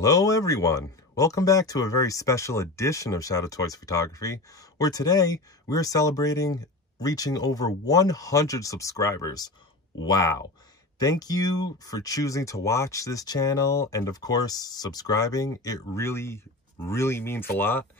Hello everyone! Welcome back to a very special edition of Shadow Toys Photography, where today we are celebrating reaching over 100 subscribers. Wow! Thank you for choosing to watch this channel and of course subscribing. It really, really means a lot.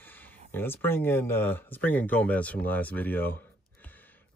Let's bring in uh, let's bring in Gomez from the last video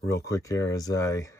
real quick here as I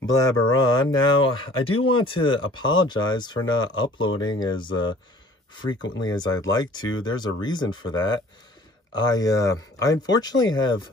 blabber on. Now, I do want to apologize for not uploading as uh, frequently as I'd like to. There's a reason for that. I, uh, I unfortunately have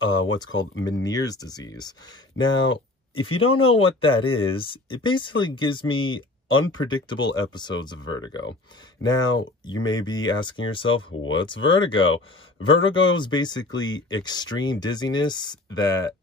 uh, what's called Meniere's disease. Now, if you don't know what that is, it basically gives me unpredictable episodes of vertigo. Now, you may be asking yourself, what's vertigo? Vertigo is basically extreme dizziness that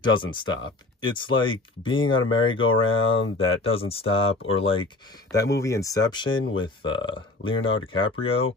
doesn't stop. It's like being on a merry-go-round that doesn't stop, or like that movie Inception with uh, Leonardo DiCaprio,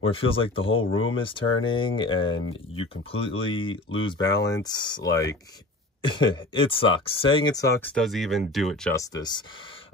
where it feels like the whole room is turning and you completely lose balance. Like, it sucks. Saying it sucks doesn't even do it justice.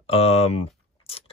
Um,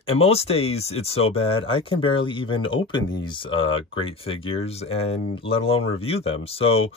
and most days it's so bad, I can barely even open these uh, great figures and let alone review them. So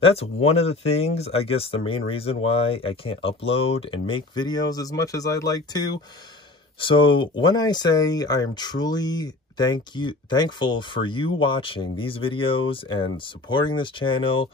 that's one of the things, I guess the main reason why I can't upload and make videos as much as I'd like to. So when I say I am truly thank you thankful for you watching these videos and supporting this channel,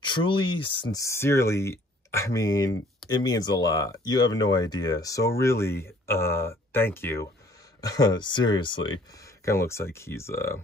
truly, sincerely, I mean, it means a lot. You have no idea. So really, uh, thank you. Seriously. Kind of looks like he's, uh,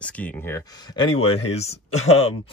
skiing here. Anyways, um,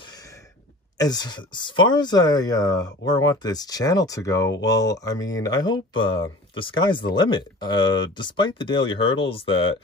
as, as far as I, uh, where I want this channel to go, well, I mean, I hope, uh, the sky's the limit. Uh, despite the daily hurdles that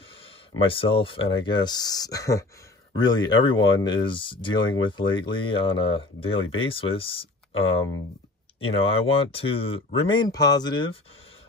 myself and I guess really everyone is dealing with lately on a daily basis, um, you know, I want to remain positive.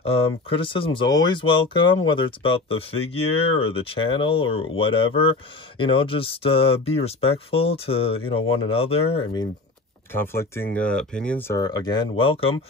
Um, criticism's always welcome, whether it's about the figure or the channel or whatever. You know, just uh, be respectful to, you know, one another. I mean, conflicting uh, opinions are, again, welcome.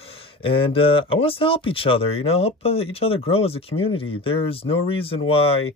And uh, I want us to help each other, you know, help uh, each other grow as a community. There's no reason why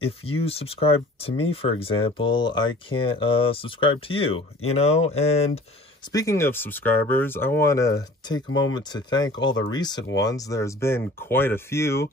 if you subscribe to me, for example, I can't uh, subscribe to you, you know, and Speaking of subscribers, I want to take a moment to thank all the recent ones. There's been quite a few.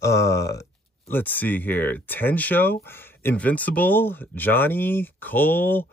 Uh, let's see here. Tensho, Invincible, Johnny, Cole,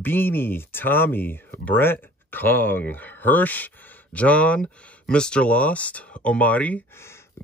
Beanie, Tommy, Brett, Kong, Hirsch, John, Mr. Lost, Omari,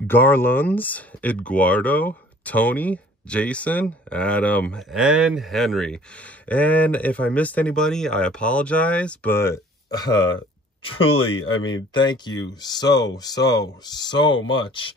Garlands, Eduardo, Tony, Jason, Adam, and Henry. And if I missed anybody, I apologize, but uh, truly, I mean, thank you so, so, so much.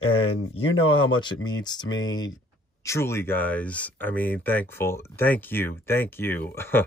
And you know how much it means to me. Truly, guys. I mean, thankful. Thank you. Thank you.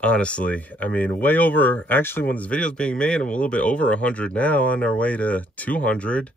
Honestly, I mean, way over, actually, when this video is being made, I'm a little bit over 100 now, on our way to 200.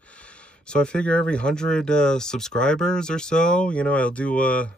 So I figure every 100 uh, subscribers or so, you know, I'll do a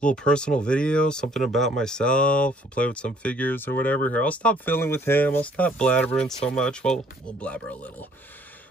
little personal video, something about myself, I'll play with some figures or whatever here. I'll stop filling with him. I'll stop blabbering so much. Well, we'll blabber a little.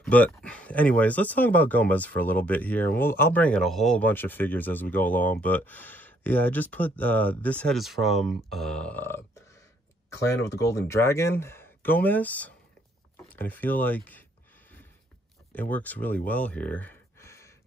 But anyways, let's talk about Gomez for a little bit here. We'll, I'll bring in a whole bunch of figures as we go along. But yeah, I just put, uh, this head is from uh, Clan of the Golden Dragon Gomez. And I feel like it works really well here.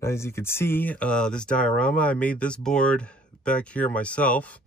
Now, as you can see, uh, this diorama, I made this board back here myself.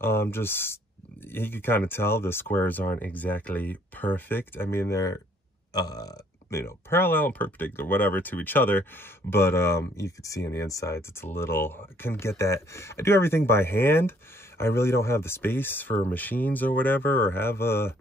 Um, just, you can kind of tell the squares aren't exactly perfect. I mean, they're, uh, you know, parallel and perpendicular, whatever, to each other. But um, you can see on the insides, it's a little, I couldn't get that. I do everything by hand. I really don't have the space for machines or whatever, or have a,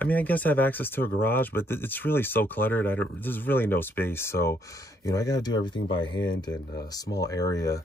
I mean, I guess I have access to a garage, but it's really so cluttered. I don't, there's really no space. So, you know, I got to do everything by hand in a small area.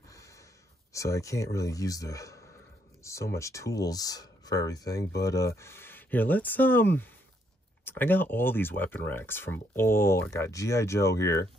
So I can't really use the so much tools for everything. But uh, here, let's, um, I got all these weapon racks from all, I got G.I. Joe here.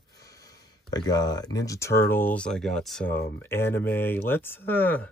I got Ninja Turtles. I got some anime. Let's, uh,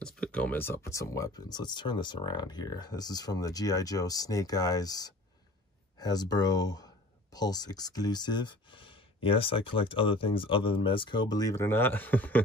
Let's put Gomez up with some weapons. Let's turn this around here. This is from the G.I. Joe Snake Eyes Hasbro Pulse exclusive. Yes, I collect other things other than Mezco, believe it or not.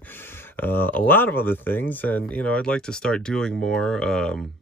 uh, a lot of other things, and, you know, I'd like to start doing more. Um,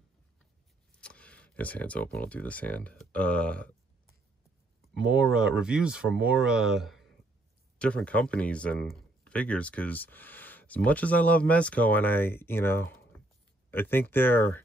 his hand's open, I'll do this hand. Uh, more uh, reviews from more uh, different companies and figures, because as much as I love Mezco, and I, you know, I think they're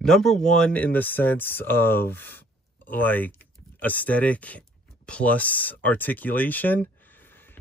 number one in the sense of, like, aesthetic plus articulation.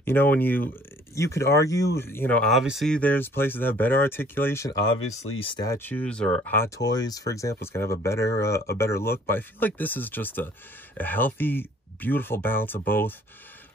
You know, when you, you could argue, you know, obviously there's places that have better articulation. Obviously statues or hot toys, for example, is going to have a better, uh, a better look. But I feel like this is just a, a healthy, beautiful balance of both.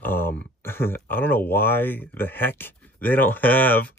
Um, I don't know why the heck they don't have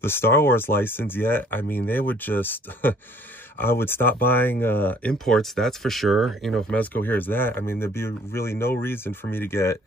the Star Wars license yet. I mean, they would just, I would stop buying uh, imports, that's for sure. You know, if Mezco hears that, I mean, there'd be really no reason for me to get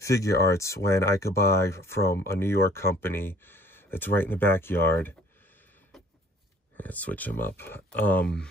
Figuarts when I could buy from a New York company that's right in the backyard. And switch them up. Um,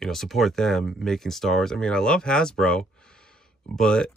you know, support them making Star Wars. I mean, I love Hasbro, but,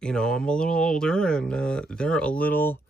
you know, I'm a little older and uh, they're a little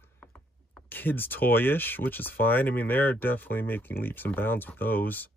kids toyish, which is fine. I mean, they're definitely making leaps and bounds with those.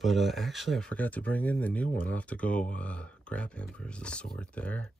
But uh, actually, I forgot to bring in the new one. I'll have to go uh, grab him. There's the sword there.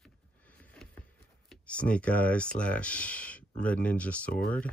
Snake Eye slash Red Ninja Sword.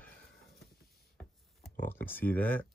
Well, can see that.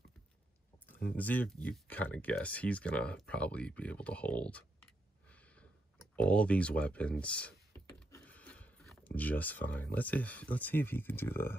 And Z, you kind of guess he's going to probably be able to hold all these weapons just fine. Let's see if let's see if he can do the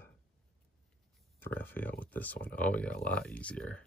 Raphael with this one. Oh yeah, a lot easier.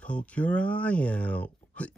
Poke your eye out. Let's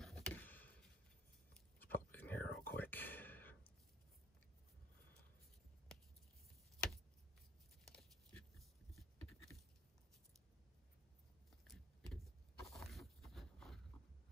pop in here real quick.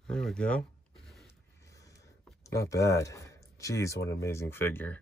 There we go. Not bad. Jeez, what an amazing figure.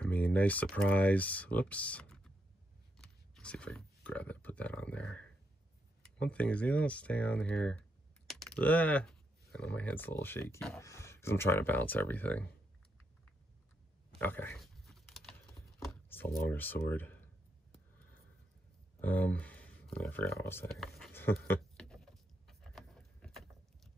I mean, nice surprise. Whoops. Let's see if I grab that, put that on there. One thing is, he don't stay on here. Ah, I know my hand's a little shaky because I'm trying to balance everything. Okay. It's the longer sword. Um, I forgot what I was saying.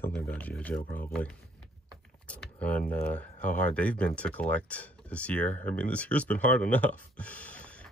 Something about G.I. Joe, probably. And uh, how hard they've been to collect this year. I mean, this year's been hard enough. I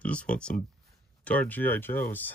just want some darn G.I. Joes.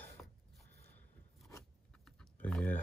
But yeah,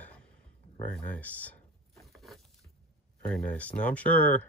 very nice. Very nice. Now I'm sure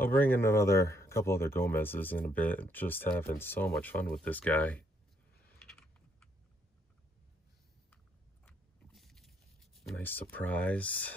I'll bring in another couple other Gomez's in a bit. Just having so much fun with this guy. Nice surprise.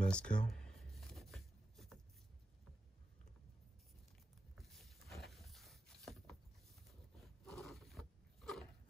Mezco.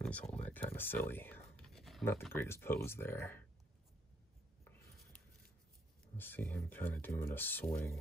He's holding that kind of silly. Not the greatest pose there. Let's see him kind of doing a swing.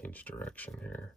Change direction here.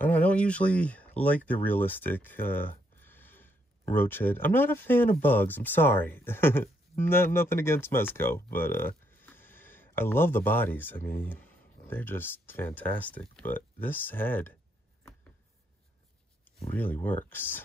I don't, I don't usually like the realistic uh, roach head. I'm not a fan of bugs. I'm sorry. not, nothing against Mezco, but uh, I love the bodies. I mean, they're just fantastic. But this head really works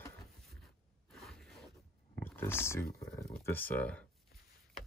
with this suit, with this uh,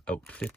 outfit.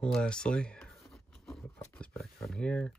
Lastly, pop this back on here.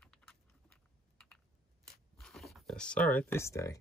Yes, all right, they stay.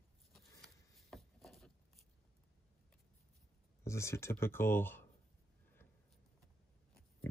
Is this your typical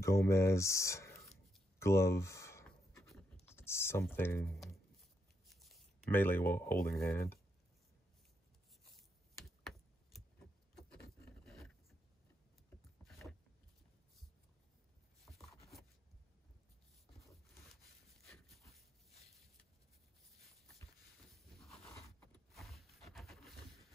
Gomez glove something melee holding hand?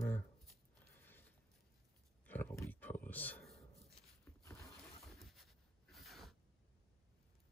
Eh, kind of a weak pose.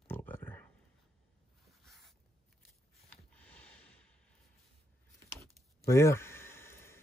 A little But yeah,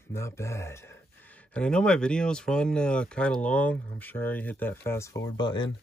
not bad. And I know my videos run uh, kind of long. I'm sure you hit that fast forward button.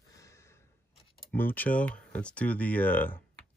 Mucho. Let's do the uh,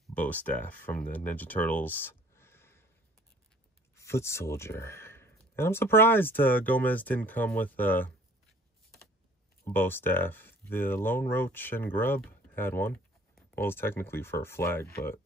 bow staff from the Ninja Turtles foot soldier. And I'm surprised uh, Gomez didn't come with a bow staff. The Lone Roach and Grub had one. Well, it's technically for a flag, but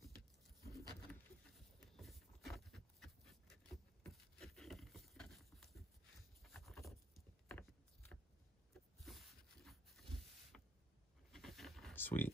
sweet.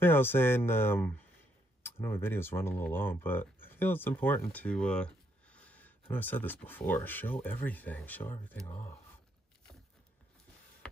Yeah, I was saying, um, I know my videos run a little long, but I feel it's important to, uh, I know I said this before, show everything, show everything off.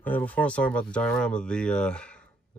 Right, before I was talking about the diorama, the, uh,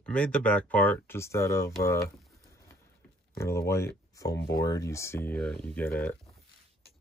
I made the back part just out of, uh, you know, the white foam board you see, uh, you get it,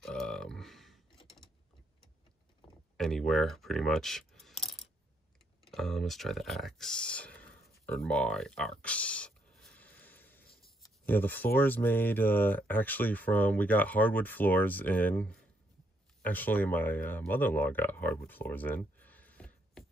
um, anywhere, pretty much. Um, let's try the axe and my axe. Yeah, the floor is made uh, actually from, we got hardwood floors in. Actually, my uh, mother-in-law got hardwood floors in.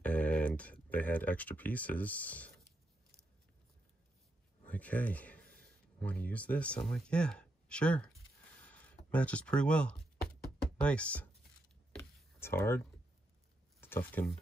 And they had extra pieces. Like, hey, want to use this? I'm like, yeah, sure. Matches pretty well. Nice. It's hard. Stuff can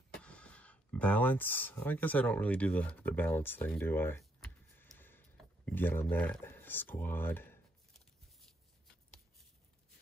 balance. I guess I don't really do the, the balance thing, do I? Get on that squad.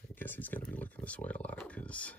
I guess he's going to be looking this way a lot because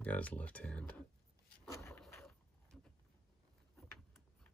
I got his left hand. Oh,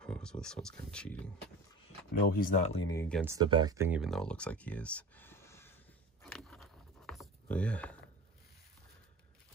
well, this one's kind of cheating. No, he's not leaning against the back thing, even though it looks like he is. But yeah,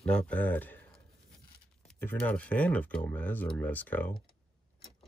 not bad if you're not a fan of Gomez or Mezco,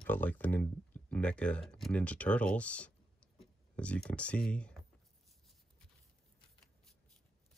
but like the nin NECA Ninja Turtles, as you can see,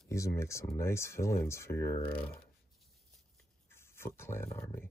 these will make some nice fill-ins for your uh, Foot Clan army.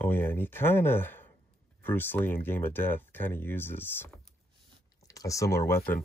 Oh yeah, and he kind of, Bruce Lee in Game of Death, kind of uses a similar weapon.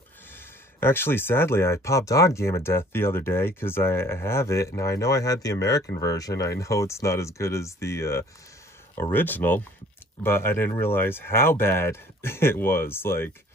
Actually, sadly, I popped on Game of Death the other day because I, have it. Now, I know I had the American version. I know it's not as good as the uh, original, but I didn't realize how bad it was. Like,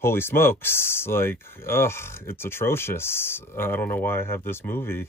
holy smokes. Like, ugh, it's atrocious. I don't know why I have this movie.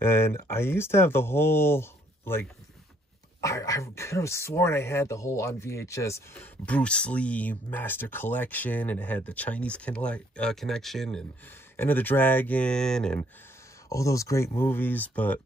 And I used to have the whole, like, I, I could have sworn I had the whole on VHS Bruce Lee Master Collection, and it had the Chinese uh, Connection and Enter the Dragon and all those great movies, but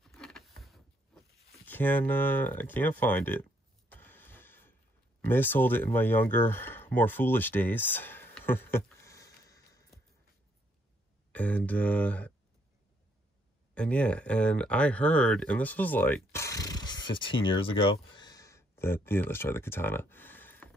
can uh, I can't find it. May have sold it in my younger, more foolish days. and uh, and yeah, and I heard, and this was like 15 years ago that the, let's try the katana,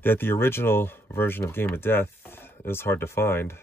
that the original version of Game of Death is hard to find.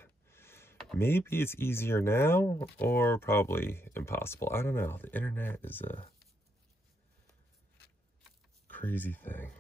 Maybe it's easier now or probably impossible. I don't know. The internet is a crazy thing.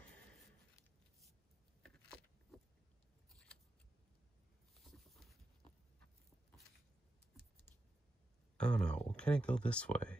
I don't know. Can it go this way?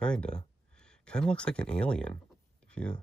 Kinda. Kind of looks like an alien. If you...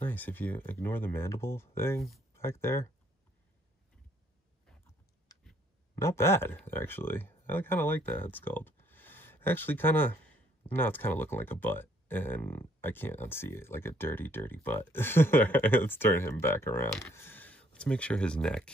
Nice, if you ignore the mandible thing back there. Not bad, actually. I kind of like that sculpt. Actually, kind of, now it's kind of looking like a butt. And I can't unsee it, like a dirty, dirty butt. let's turn him back around. Let's make sure his neck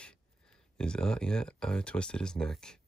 is, uh, yeah, I twisted his neck.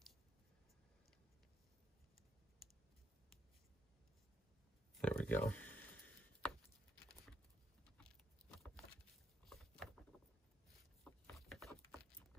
There we go.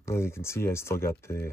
As you can see, I still got the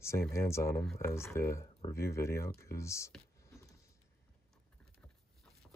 same hands on them as the review video, because,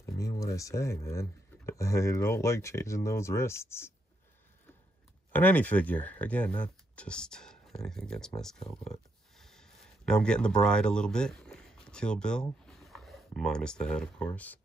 I mean what I say, man. I don't like changing those wrists. On any figure. Again, not just anything against Mezco, but now I'm getting the bride a little bit. Kill Bill. Minus the head, of course.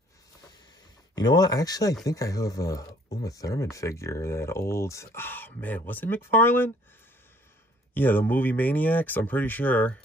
You know what? Actually, I think I have a Uma Thurman figure. That old, oh man, was it McFarlane? yeah, the movie Maniacs, I'm pretty sure.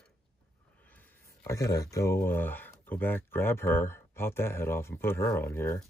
I gotta go, uh, go back, grab her, pop that head off and put her on here.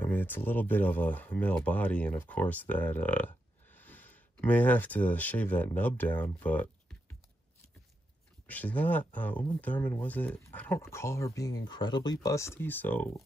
I mean, it's a little bit of a male body, and of course that, uh, may have to shave that nub down, but she's not, uh, Uma Thurman, was it? I don't recall her being incredibly busty, so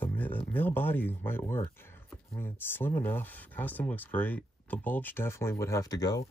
the, male body might work. I mean, it's slim enough. Costume looks great. The bulge definitely would have to go.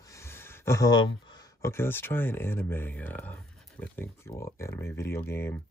Um, okay, let's try an anime. Uh, I think, well, anime video game.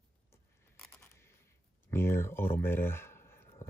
NieR Automata.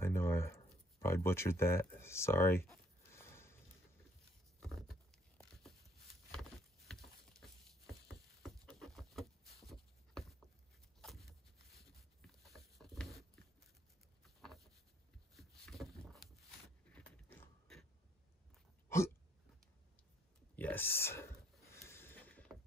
I know I probably butchered that. Sorry.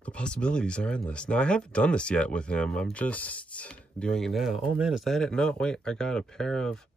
The possibilities are endless. Now, I haven't done this yet with him. I'm just doing it now. Oh, man, is that it? No, wait. I got a pair of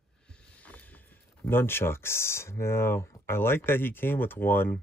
nunchucks. Now, I like that he came with one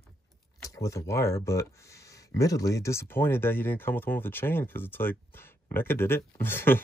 with a wire, but admittedly disappointed that he didn't come with one with a chain because it's like, NECA did it.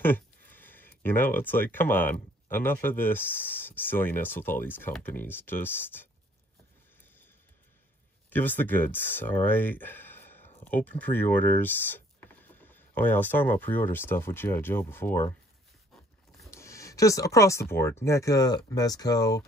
you know, it's like, come on. Enough of this silliness with all these companies. Just give us the goods, all right? Open pre-orders. Oh yeah, I was talking about pre-order stuff with G.I. Joe before. Just across the board, NECA, Mezco,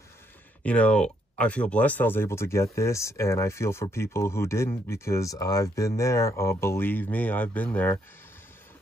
you know, I feel blessed I was able to get this, and I feel for people who didn't because I've been there. Oh, believe me, I've been there.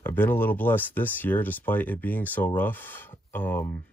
I've been a little blessed this year, despite it being so rough, um,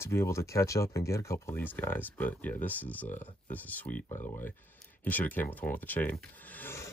to be able to catch up and get a couple of these guys. But yeah, this is uh, this is sweet, by the way. He should have came with one with a chain.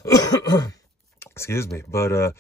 Excuse me. But, uh,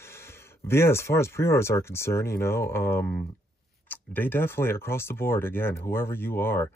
but yeah, as far as pre-orders are concerned, you know, um, they definitely, across the board, again, whoever you are,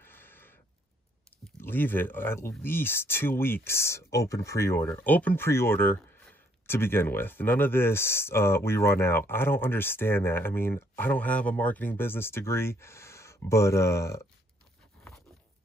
leave it at least two weeks open pre-order. Open pre-order to begin with. None of this, uh, we run out. I don't understand that. I mean, I don't have a marketing business degree, but, uh,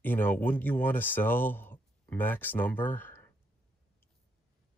you know, wouldn't you want to sell max number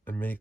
and make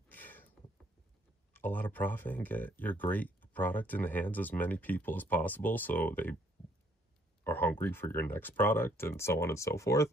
a lot of profit and get your great product in the hands of as many people as possible so they are hungry for your next product and so on and so forth.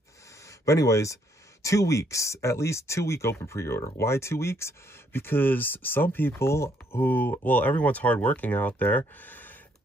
But anyways, two weeks, at least two week open pre-order. Why two weeks? Because some people who, well, everyone's hardworking out there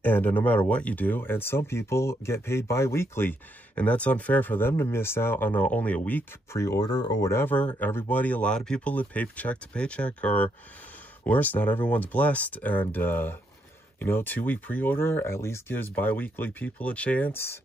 and uh, no matter what you do, and some people get paid bi-weekly and that's unfair for them to miss out on a, only a week pre-order or whatever. Everybody, a lot of people live paycheck to paycheck or worse, not everyone's blessed. And, uh, you know, two week pre-order at least gives bi-weekly people a chance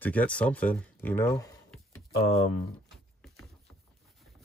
to get something, you know? Um,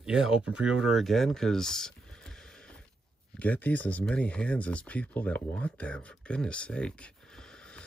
yeah, open pre-order again because get these as many hands as people that want them, for goodness sake.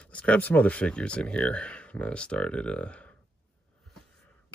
Let's grab some other figures in here. I'm gonna start started uh,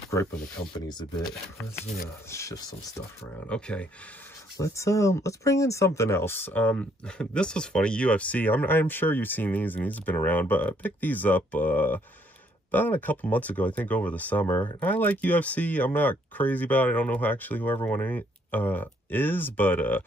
griping the companies a bit. Let's uh, shift some stuff around. Okay, let's um let's bring in something else. Um, this was funny. UFC. I'm I'm sure you've seen these and these have been around, but I picked these up uh about a couple months ago. I think over the summer. I like UFC. I'm not crazy about it. I don't know actually who everyone uh is, but uh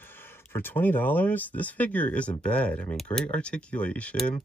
for twenty dollars, this figure isn't bad. I mean, great articulation.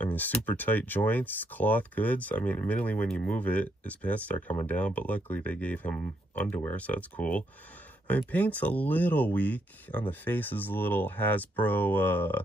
I mean, super tight joints, cloth goods. I mean, admittedly, when you move it, his pants start coming down, but luckily they gave him underwear, so that's cool. I mean, paint's a little weak. On the face is a little Hasbro, uh,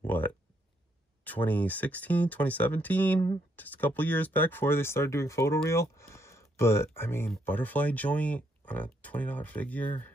what, 2016, 2017? Just a couple years back before they started doing photoreal. But, I mean, butterfly joint on a $20 figure.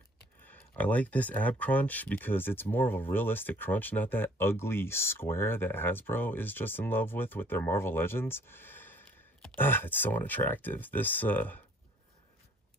I like this ab crunch because it's more of a realistic crunch, not that ugly square that Hasbro is just in love with with their Marvel Legends. Ah, it's so unattractive. This, uh,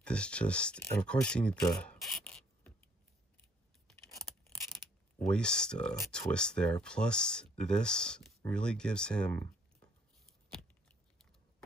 this just, and of course you need the waist uh, twist there. Plus, this really gives him,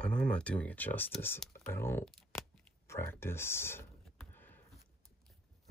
I know I'm not doing it justice. I don't practice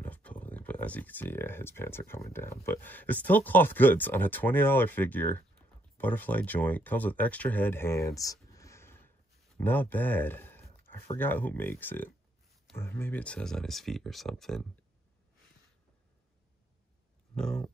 enough posing, but as you can see, yeah, his pants are coming down. But it's still cloth goods on a $20 figure. Butterfly joint, comes with extra head hands. Not bad. I forgot who makes it. Uh, maybe it says on his feet or something. No.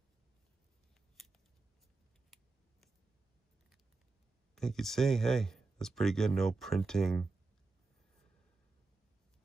You could say, hey, that's pretty good. No printing,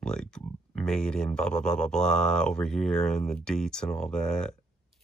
like made in blah, blah, blah, blah, blah over here and the dates and all that.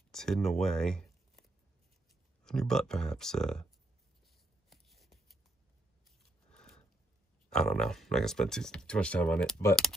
It's hidden away on your butt, perhaps. Uh, I don't know. I'm not going to spend too, too much time on it. But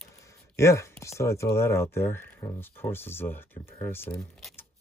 yeah, just thought I'd throw that out there. of course, as a comparison.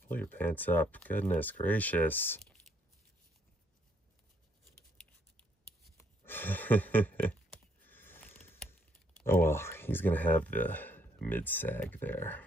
Pull your pants up. Goodness gracious. oh well, he's going to have the mid sag there.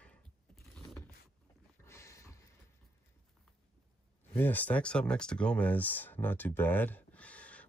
Yeah, stacks up next to Gomez. Not too bad.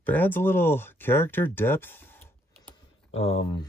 But adds a little character depth. Um,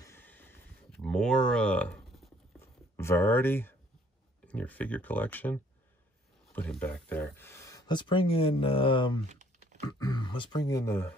more uh, variety in your figure collection. Put him back there. Let's bring in, um, let's bring in, uh,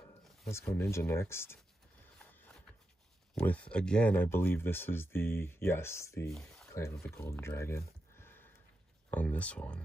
let's go Ninja next. With, again, I believe this is the, yes, the Clan of the Golden Dragon on this one.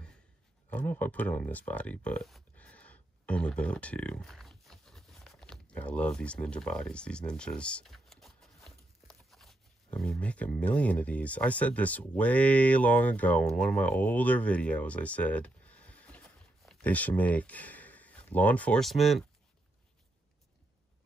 I don't know if I put it on this body, but I'm about to. I love these ninja bodies. These ninjas. I mean, make a million of these. I said this way long ago in one of my older videos. I said they should make law enforcement,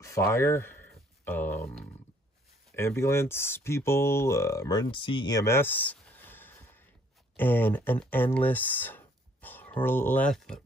fire, um, ambulance people, uh, emergency EMS, and an endless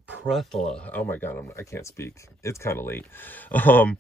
Prethla. Oh my god, I'm, I can not speak. It's kind of late. Um,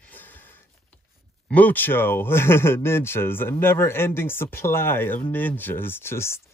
mucho ninjas, a never-ending supply of ninjas. Just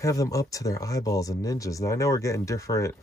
have them up to their eyeballs of ninjas. Now I know we're getting different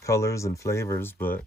colors and flavors, but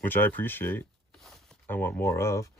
which I appreciate. I want more of.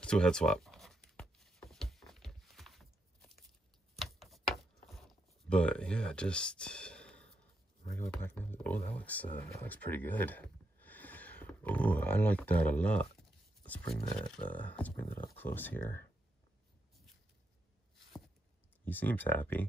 Let's do a head swap. But yeah, just regular black ninja. Oh, that looks uh, that looks pretty good. Oh, I like that a lot. Let's bring that uh, let's bring that up close here. He seems happy.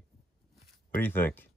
What do you think?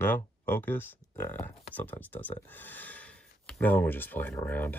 No? Focus? Nah, sometimes does it. Now we're just playing around.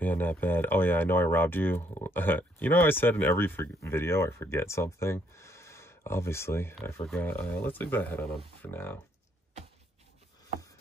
Yeah, not bad. Oh yeah, I know I robbed you. you know I said in every video I forget something. Obviously, I forgot. Uh, let's leave that head on for now.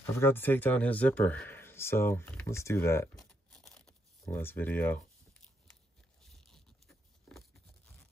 I forgot to take down his zipper. So let's do that. Last video.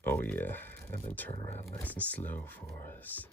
Oh yeah. And then turn around nice and slow for us.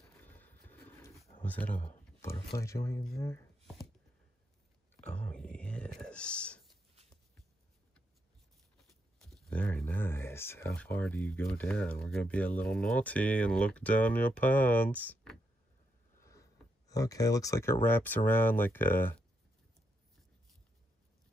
Was that a butterfly joint in there? Oh yes. Very nice. How far do you go down? We're going to be a little naughty and look down your pants. Okay, looks like it wraps around like a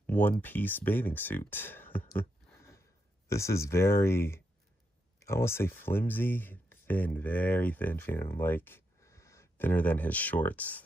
one-piece bathing suit. this is very, I want to say flimsy, thin, very thin, thin, like thinner than his shorts.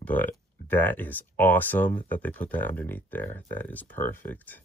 But that is awesome that they put that underneath there. That is perfect.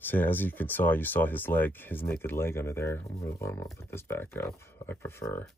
So as you can saw, you saw his leg, his naked leg under there. I'm gonna, I'm gonna put this back up. I prefer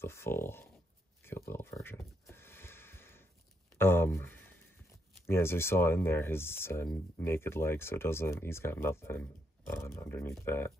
the full Kill Bill version. Um, yeah, as you saw in there, his uh, naked leg, so it doesn't, he's got nothing on underneath that.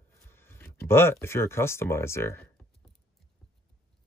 But if you're a customizer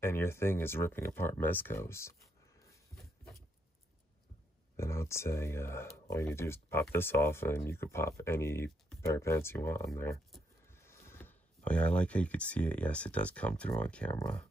and your thing is ripping apart Mezco's, then I would say uh, all you need to do is pop this off and you could pop any pair of pants you want on there. Oh yeah, I like how you could see it. Yes, it does come through on camera.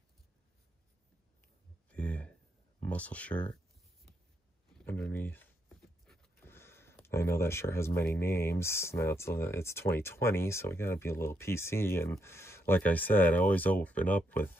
The muscle shirt underneath. I know that shirt has many names. Now it's, it's 2020, so we gotta be a little PC. And like I said, I always open up with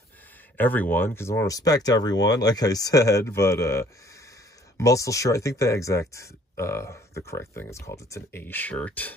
everyone because I want to respect everyone, like I said. But uh, muscle shirt. I think the exact, uh, the correct thing is called, it's an A shirt.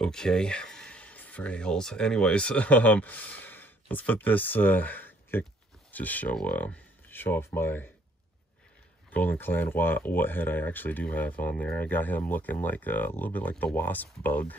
Okay, for a-holes. Anyways, um, let's put this, uh, get, just show, uh, show off my Golden Clan what, what head I actually do have on there. I got him looking like a, a little bit like the wasp bug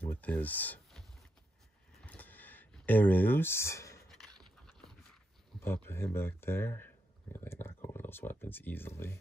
with his arrows. Pop him back there. They knock over those weapons easily.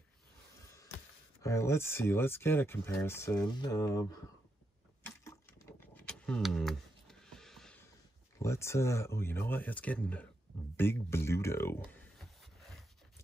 All right, let's see. Let's get a comparison. Um, hmm. Let's, uh, oh, you know what? Let's get Big Bluto.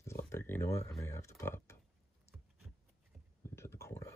He's a lot bigger. You know what? I may have to pop into the corner.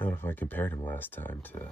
I don't know if I compared him last time to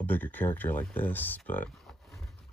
a bigger character like this, but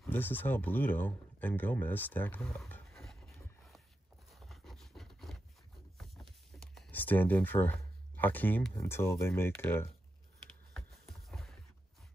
this is how Bluto and Gomez stack up. Stand in for Hakim until they make a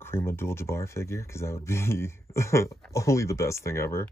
Kareem Abdul-Jabbar figure, because that would be only the best thing ever.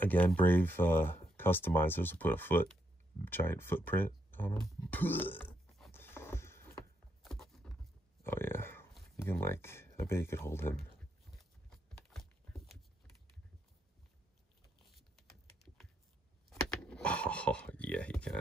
Again, Brave uh, customizers will put a foot, giant footprint on them. Oh yeah, you can like, I bet you could hold him. Oh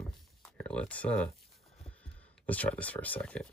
Here, let's uh, let's try this for a second.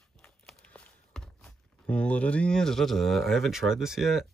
I haven't tried this yet,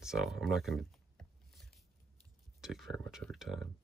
so I'm not to take very much your time.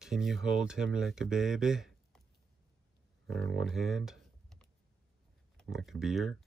Can you hold him like a baby? Or in one hand? Like a beer?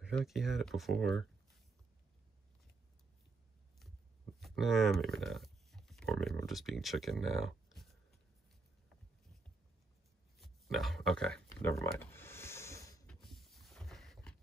I feel like he had it before. Nah, maybe not. Or maybe I'm just being chicken now. No, okay, never mind.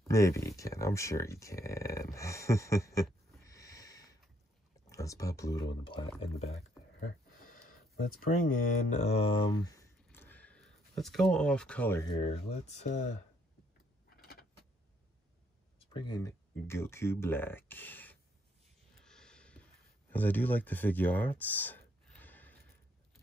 Maybe you can. I'm sure you can. Let's put Bluto in the in the back there. Let's bring in um let's go off color here. Let's uh let's bring in Goku Black. I do like the Figuarts.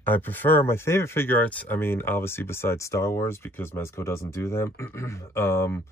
I prefer my favorite Figuarts. I mean, obviously besides Star Wars, because Mezco doesn't do them. um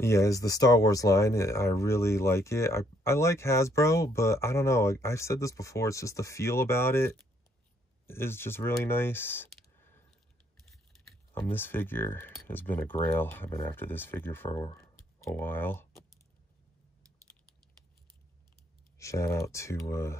yeah, is the Star Wars line. I really like it. I, I like Hasbro, but I don't know. I, have said this before. It's just the feel about it is just really nice. Um, this figure has been a grail. I've been after this figure for a while. Shout out to uh,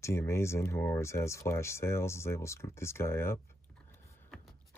D Amazing, who always has flash sales, is able to scoop this guy up.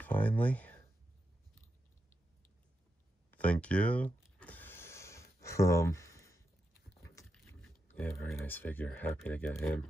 Finally. Thank you. Um, yeah, very nice figure. Happy to get him.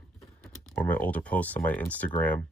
One of my older posts on my Instagram.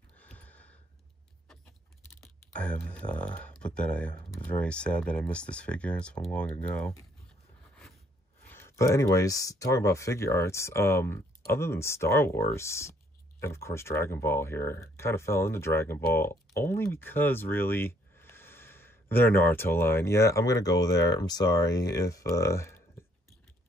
I have uh, put that I am very sad that I missed this figure. It's from long ago. But anyways, talking about Figuarts, um, other than Star Wars, and of course Dragon Ball here, kind of fell into Dragon Ball only because really their Naruto line. Yeah, I'm going to go there. I'm sorry if uh,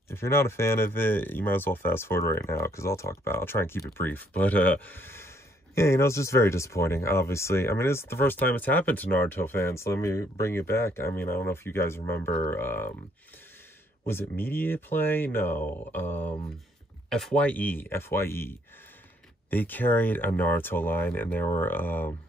if you're not a fan of it, you might as well fast forward right now because I'll talk about I'll try and keep it brief. But uh, yeah, you know, it's just very disappointing, obviously. I mean, it's the first time it's happened to Naruto fans. Let me bring it back. I mean, I don't know if you guys remember, um, was it Media Play? No. Um, FYE, FYE. They carried a Naruto line and they were um,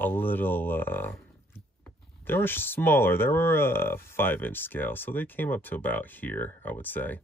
a little... Uh, they were smaller. They were a five inch scale. So they came up to about here, I would say.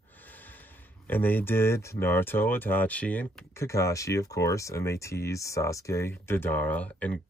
And they did Naruto, Itachi, and Kakashi, of course. And they teased Sasuke, Deidara, and,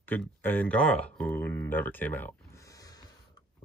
and Gaara, who never came out.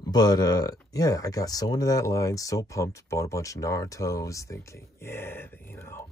But, uh, yeah, I got so into that line, so pumped, bought a bunch of Narutos, thinking, yeah, you know,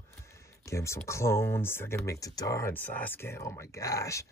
get him some clones. They're going to make Deidara and Sasuke. Oh, my gosh.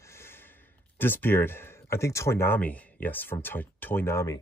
Disappeared. I think Toynami, yes, from Toy, Toynami,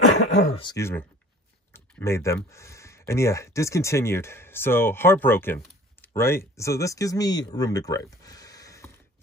excuse me, made them. And yeah, discontinued. So heartbroken, right? So this gives me room to gripe.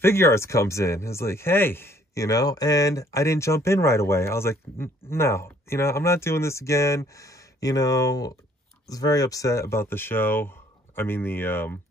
Figuarts comes in. It's like, hey, you know, and I didn't jump in right away. I was like, no, you know, I'm not doing this again. You know, I was very upset about the show. I mean, the, um,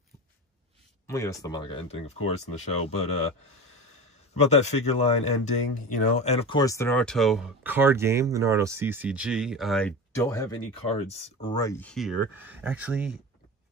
well, yes, the manga ending, of course, in the show, but, uh, about that figure line ending, you know, and of course the Naruto card game, the Naruto CCG, I don't have any cards right here. Actually,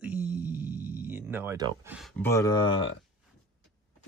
no, I don't. But, uh,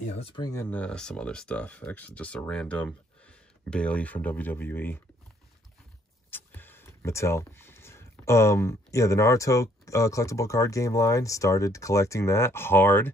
yeah, let's bring in uh, some other stuff. Actually, just a random Bailey from WWE. Mattel. Um, yeah, the Naruto uh, collectible card game line started collecting that hard.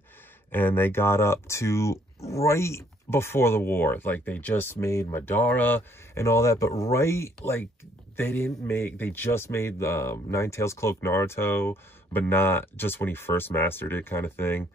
And they got up to right before the war. Like, they just made Madara and all that. But right, like, they didn't make, they just made um, Nine Tails Cloak Naruto, but not just when he first mastered it kind of thing.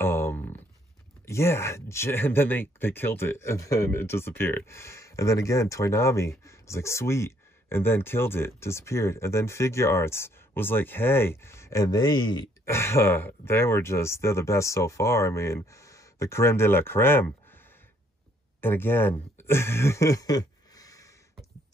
Um, yeah, and then they, they killed it and then it disappeared. And then again, Toynami was like, sweet, and then killed it, disappeared. And then Figuarts was like, hey, and they, they were just, they're the best so far. I mean, the creme de la creme. And again,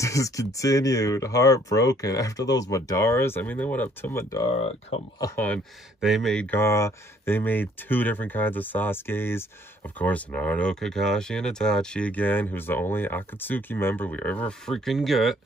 discontinued, heartbroken after those Madaras. I mean, they went up to Madara. Come on. They made Gaara. They made two different kinds of Sasuke's. Of course, Naruto, Kakashi, and Itachi again, who's the only Akatsuki member we ever freaking get.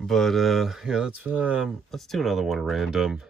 But, uh, yeah, let's, um, let's do another one random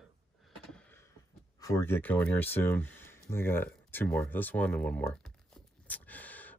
before we get going here soon. I got two more. This one and one more.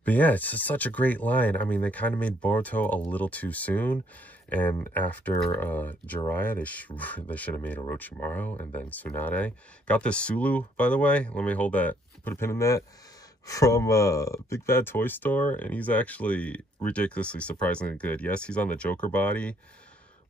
But yeah, it's just such a great line. I mean, they kind of made Boruto a little too soon. And after uh, Jiraiya, they, sh they should have made Orochimaru and then Tsunade. Got this Sulu, by the way. Let me hold that, put a pin in that. From uh, Big Bad Toy Store. And he's actually ridiculously, surprisingly good. Yes, he's on the Joker body.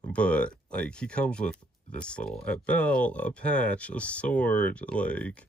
But, like, he comes with this little belt, a patch, a sword. Like,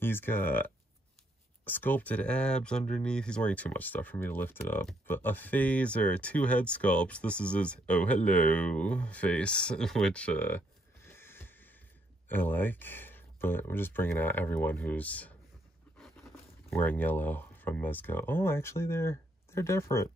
he's got sculpted abs underneath. He's wearing too much stuff for me to lift it up. But a phaser, two head sculpts. This is his oh hello face, which uh, I like. But we're just bringing out everyone who's wearing yellow from Mezco. Oh, actually, they're they're different.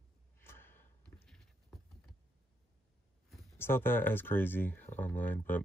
It's not that as crazy online, but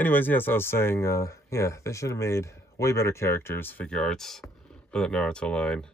anyways, yes, I was saying, uh, yeah, they should have made way better characters, Figuarts for that Naruto line.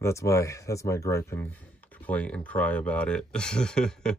That's my that's my gripe and complaint and cry about it.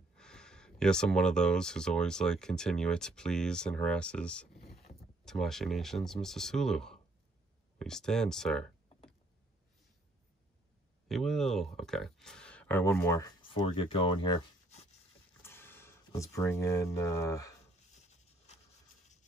yes, I'm one of those who's always like, continue it, please, and harasses Tamashii Nations. Mr. Sulu, we stand, sir. He will. Okay. All right, one more before we get going here. Let's bring in, uh,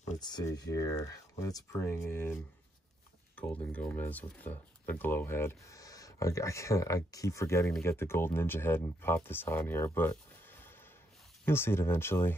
let's see here. Let's bring in Golden Gomez with the, the glow head. I, I, can't, I keep forgetting to get the gold ninja head and pop this on here, but you'll see it eventually.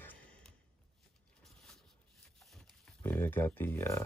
Maybe I got the, uh,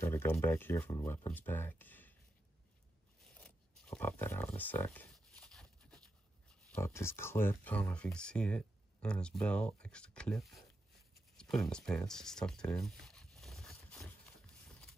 got a gun back here from the weapons back. I'll pop that out in a sec. Popped his clip, I don't know if you can see it, on his belt, extra clip put in his pants. He's tucked it in.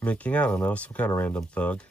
Making, I don't know, some kind of random thug.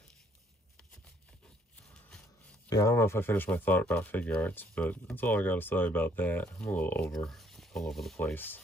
Yeah, I don't know if I finished my thought about Figuarts, but that's all I got to say about that. I'm a little over, all over the place.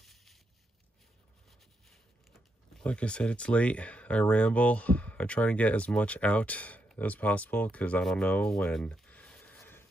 Like I said, it's late. I ramble. I try to get as much out as possible because I don't know when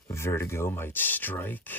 vertigo might strike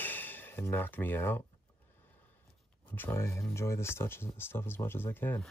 and knock me out and try and enjoy this stuff, as much as I can.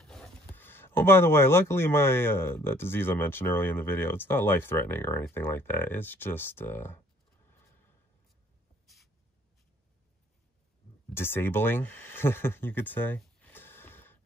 Oh, by the way, luckily my, uh, that disease I mentioned earlier in the video, it's not life-threatening or anything like that. It's just, uh, disabling, you could say.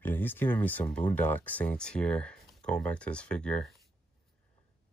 Yeah, he's giving me some Boondock Saints here, going back to his figure.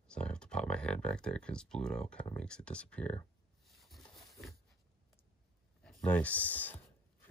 So I have to pop my hand back there because Bluto kind of makes it disappear. Nice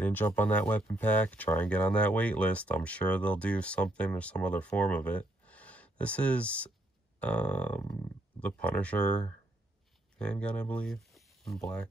didn't jump on that weapon pack, try and get on that wait list. I'm sure they'll do something or some other form of it. This is um, the Punisher handgun, I believe, in black.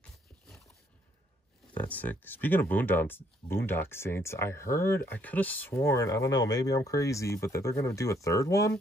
That's sick. Speaking of Boondock, Boondock Saints, I heard, I could have sworn, I don't know, maybe I'm crazy, but that they're going to do a third one?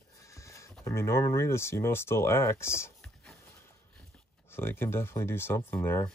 I mean, Norman Reedus, you know, still acts. So they can definitely do something there.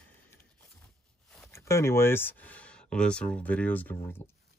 Anyways, this video is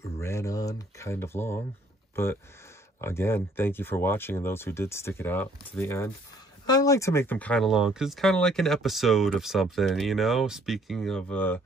ran on kind of long, but again, thank you for watching and those who did stick it out to the end. I like to make them kind of long because it's kind of like an episode of something, you know? Speaking of uh,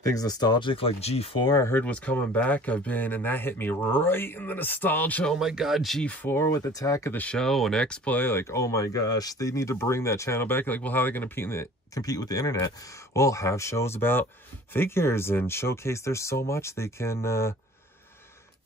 things nostalgic, like G4, I heard was coming back. I've been, and that hit me right in the nostalgia. Oh my God, G4 with Attack of the Show and X-Play. Like, oh my gosh, they need to bring that channel back. Like, well, how are they going to compete, the, compete with the internet? will have shows about figures and showcase there's so much they can, uh,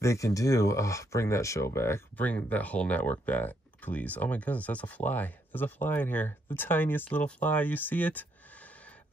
they can do. Oh, bring that show back. Bring that whole network back please. Oh my goodness, that's a fly. There's a fly in here. The tiniest little fly. You see it?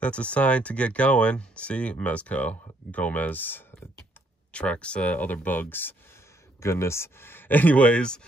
That's a sign to get going. See? Mezco. Gomez. Tracks uh, other bugs. Goodness. Anyways,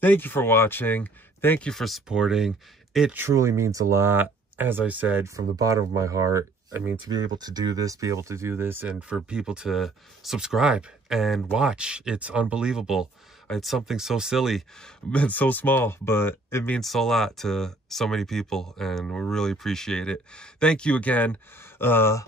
thank you for watching. Thank you for supporting. It truly means a lot. As I said, from the bottom of my heart, I mean, to be able to do this, be able to do this, and for people to subscribe and watch, it's unbelievable. It's something so silly and so small, but it means so lot to so many people, and we really appreciate it. Thank you again. Uh,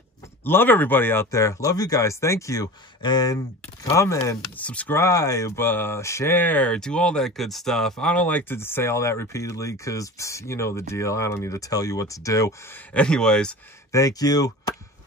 love everybody out there. Love you guys. Thank you. And comment, subscribe, uh, share, do all that good stuff. I don't like to say all that repeatedly because you know the deal. I don't need to tell you what to do. Anyways, thank you.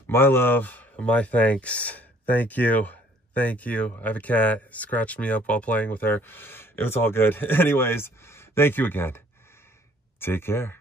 My love, my thanks. Thank you. Thank you. I have a cat. Scratched me up while playing with her. It was all good. Anyways, thank you again. Take care.